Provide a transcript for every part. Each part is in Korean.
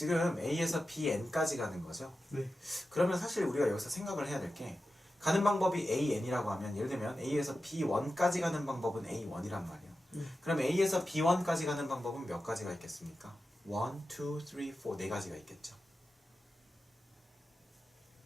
지금 A에서 BN까지 가는 거죠. 네. 그러면 사실 우리가 여기서 생각을 해야 될 게 가는 방법이 AN이라고 하면 예를 들면 A에서 B1까지 가는 방법은 A1이란 말이에요. 음. 그럼 A에서 B1까지 가는 방법은 몇 가지가 있겠습니까? 1, 2, 3, 4, 네 가지가 있겠죠.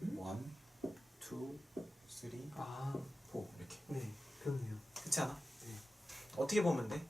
1, 2, 3, 아, 4 이렇게. 네. 그렇네요. 그렇지 않아? 네. 어떻게 보면 돼?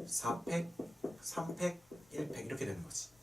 4팩, 3팩, 1팩 이렇게 되는 거지.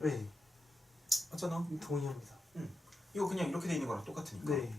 네. 맞잖아. 동의합니다. 이거 그냥 이렇게 돼 있는 거랑 똑같으니까. 네.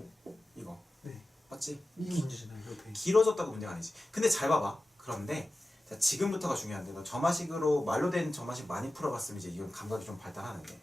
이거. 네. 맞지? 이게 문제잖아요. 옆에. 길어졌다고 문제가 아니지. 근데 잘 봐봐. 그런데 자, 지금부터가 중요한데 너 점화식으로 말로 된 점화식 많이 풀어봤으면 이제 이건 감각이 좀 발달하는데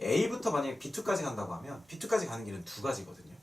A부터 만약에 B2까지 간다고 하면 B2까지 가는 길은 두 가지거든요.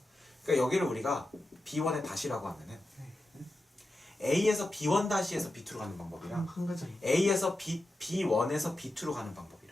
그러니까 여기를 우리가 B1의 다시라고 하면은 네. A에서 B1 다시에서 B2로 가는 한, 방법이랑 한 가지 아니에요. A에서 B, B1에서 B2로 가는 방법이랑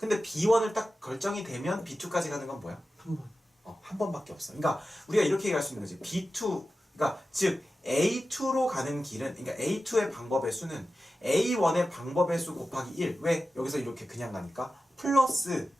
근데 B1을 딱 결정이 되면 B2까지 가는 건 뭐야? 한 번. 어, 한 번밖에 없어. 그러니까 우리가 이렇게 얘기할 수 있는 거지. B2, 그러니까 즉 A2로 가는 길은, 그러니까 A2의 방법의 수는 A1의 방법의 수 곱하기 1. 왜? 여기서 이렇게 그냥 가니까 플러스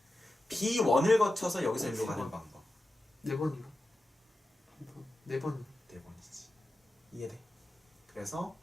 B1을 거쳐서 여기서 일로 가는 방법. 네 번인가? 한 번. 네 번. 네 번이지. 이해돼? 그래서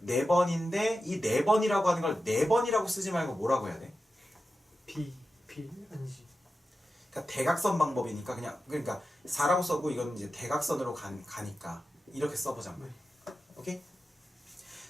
네 번인데 이 네 번이라고 하는 걸 네 번이라고 쓰지 말고 뭐라고 해야 돼? B. B. 아니지. 그러니까 대각선 방법이니까 그냥 그러니까 4라고 써고 이건 이제 대각선으로 간, 가니까 이렇게 써보자면 네. 오케이?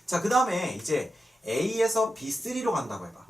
자 그 다음에 이제 A에서 B3로 간다고 해봐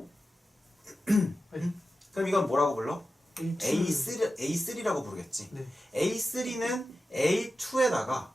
아니. 그럼 이건 뭐라고 불러? A2. A3, A3라고 부르겠지 네. A3는 A2에다가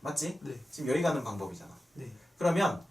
맞지? 네. 지금 여기 가는 방법이잖아 네. 그러면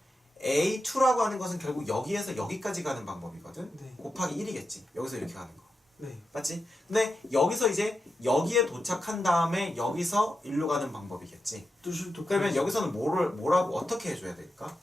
A2라고 하는 것은 결국 여기에서 여기까지 가는 방법이거든 네. 곱하기 1이겠지 여기서 이렇게 가는 거 네. 맞지? 근데 여기서 이제 여기에 도착한 다음에 여기서 일로 가는 방법이겠지. 뚜실 또. 그러면 여기서는 뭐를 뭐라고 어떻게 해줘야 될까?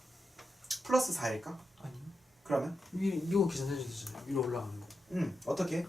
플러스 4일까? 아니. 그러면 위 이거 계산해 주잖아요. 위로 올라가는 거. 음 어떻게?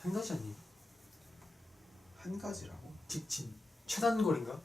한 가지 아니에요? 한 가지라고? 직진. 최단 거리인가?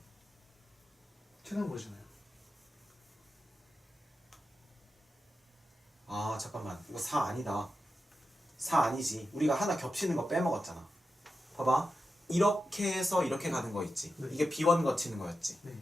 최단 거리잖아요. 아 잠깐만 이거 4 아니다. 4 아니지. 우리가 하나 겹치는 거 빼먹었잖아. 봐봐. 이렇게 해서 이렇게 가는 거 있지. 네. 이게 B1 거치는 거였지. 네.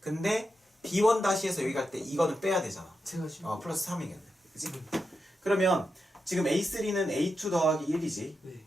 근데 B1 다시에서 여기 갈 때 이거는 빼야 되잖아. 세 가지. 아 플러스 3이겠네. 그지? 네. 그러면 지금 A3는 A2 더하기 1이지. 네.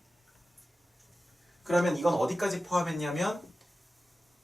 그러면 이건 어디까지 포함했냐면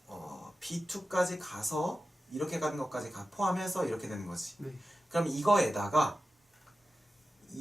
어, B2까지 가서 이렇게 가는 것까지 가- 포함해서 이렇게 되는 거지. 네. 그럼 이거에다가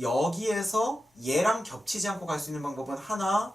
여기에서 얘랑 겹치지 않고 갈 수 있는 방법은 하나,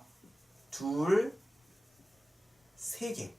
둘, 세 개.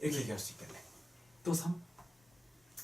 이렇게 네. 얘기할 수 있겠네. 또 3?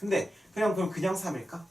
근데 그냥 그럼 그냥 3일까?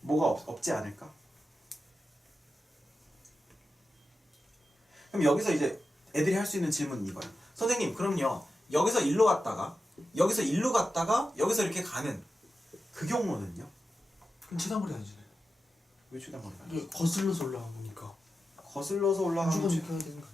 뭐가 없, 없지 않을까? 그럼 여기서 이제 애들이 할 수 있는 질문은 이거야. 선생님, 그럼요. 여기서 일로 갔다가 여기서 일로 갔다가 여기서 이렇게 가는 그 경우는요? 그럼 최단 거리 아니잖아요. 왜 최단거리가? 이게 거슬러서 올라간 거니까. 거슬러서 최- 이렇게 해야 되는 거.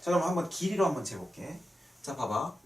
자 그럼 한번 길이로 한번 재볼게. 자 봐봐.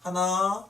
하나,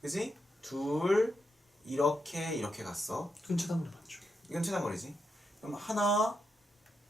그지? 둘, 이렇게 이렇게 갔어. 그건 최단 거리 맞죠? 이건 최단거리지. 그럼 하나,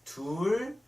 둘,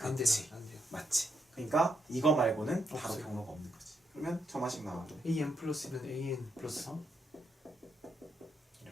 안 돼요. 그치. 안 돼요. 맞지. 그러니까 이거 말고는 바로 없어요. 경로가 없는 거지. 그러면 점화식 나와도 AN 플러스 1은 AN 플러스 3?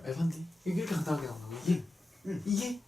에반디? 이게 이렇게 간단하게 나온다고? 이게? 응. 이게?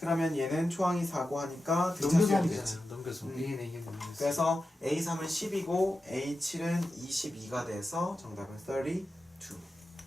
그러면 얘는 초항이 4고 하니까 넘겨서 등차수열이 하면. 되잖아요. 넘겨서. 음. AN, AN 넘겨서. 그래서 A3은 10이고 A7은 22가 돼서 정답은 32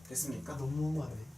됐습니까? 너무 많네.